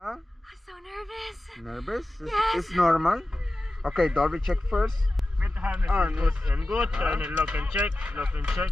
Huh? I'm so nervous. Nervous? It's, Yes. it's normal. Okay, Dolby check first. With harness Ah, is good and good. And then lock and check, lock and check.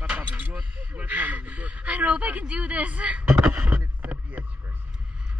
Back up is good. Good hand is good. I don't know if I can do this. You need 70 H first.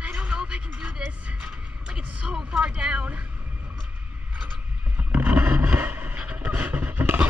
I don't know if I can do this. Like it's so far down. You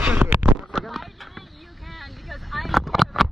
can do it. One second. I didn't. You can because I'm scared.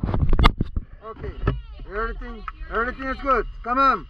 Okay. Everything, everything is good. Come on.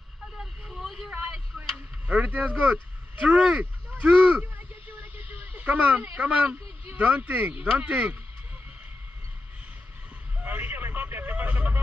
Close your eyes, Quinn. Everything is good. Three, two. Do it, I can do it, I can do it. Come on, come on. do it, Don't think, don't think.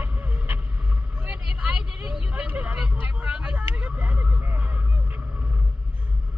Quinn, if I did it, you can do it. I promise you.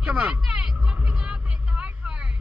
Come on. Jumping up is the hard part.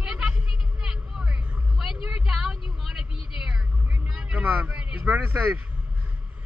You just have to take a step forward. When you're down, you want to be there. You're not Come on. It's very safe.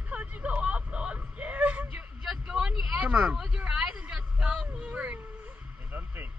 How'd you go off though? I'm scared. Just go on the edge, Come on. close your eyes, and just fall forward. I don't think.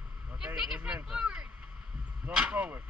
Go forward.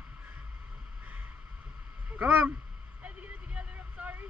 Come on. I have to get it together. I'm sorry.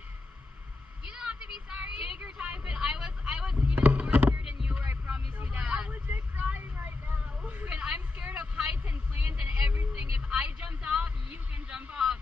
You don't have to be sorry. Take your time, but I was I was even more scared than you were. I promise you that. I'm legit crying right now. When I'm scared of heights and planes and everything. If I jumped off, you can jump off.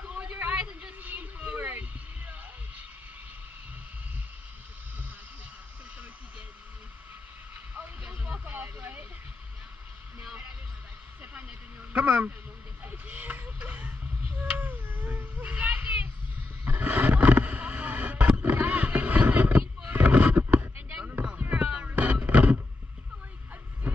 Close your eyes and just lean forward. Oh, you just walk off, right? No. Come on. You got this. Quinn, let go first of all. Just let go. Quinn, just let go. You're gonna be fine, I promise. Just let go. Let go.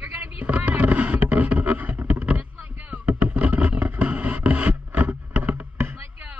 You're gonna be fine. Just let go. Let go.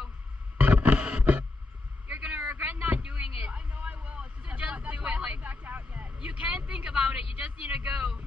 You're going to regret not doing it. I know I will. It's So just, just that's do why it, like- haven't out yet. You can't think about it. You just need to go.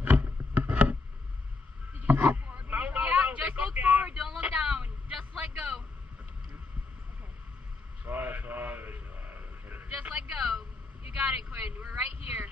Did you just go forward? No, no, Yeah, no. just look look down. Don't look down. Just let go. Suave, suave, suave. Just let go. You got it, Quinn. We're right here.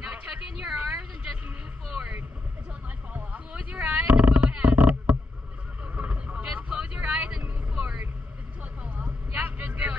Now tuck in your arms and just move forward. Until I fall off. Close your eyes and go ahead. Just go forward until I fall Just off. close your eyes and move forward. Just until I fall off. Yep, just go.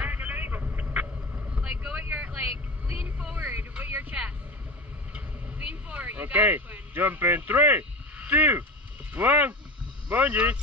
Like go at your like lean forward with your chest. Lean forward. You Okay, jump in three, two, one, bungee.